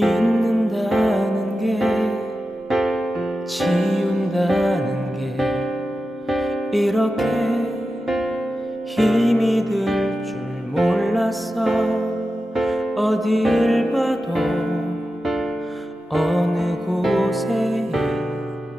잊는다는 게 지운다는 게 이렇게 힘이 들 줄 몰랐어 어딜 봐도 어느 곳에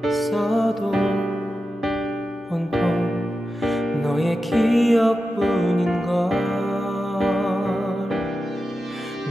있어도 온통 너의 기억뿐인 걸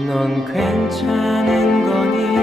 넌 괜찮은 거니?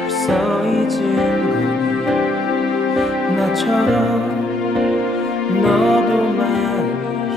벌써 잊은 거니? 나처럼 너도 많이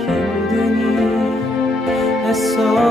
힘드니? 애써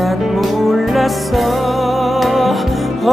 난 몰랐어. 오,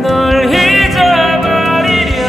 널 잊어버리려.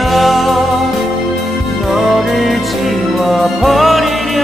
너를 지워버리려.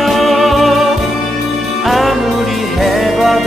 아무리 해봐도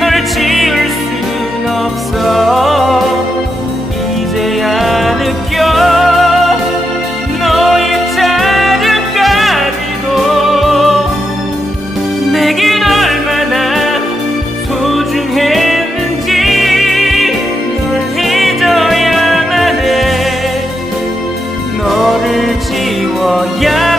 널 지울 순 없어. 이제야 느껴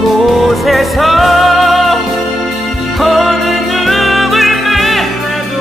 곳에서 어느 누굴 만나도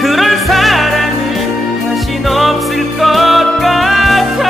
그런 사랑은 다신 없을 것 같아.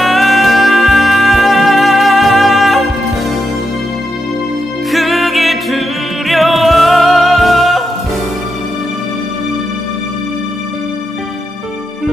그게 두려워.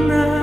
나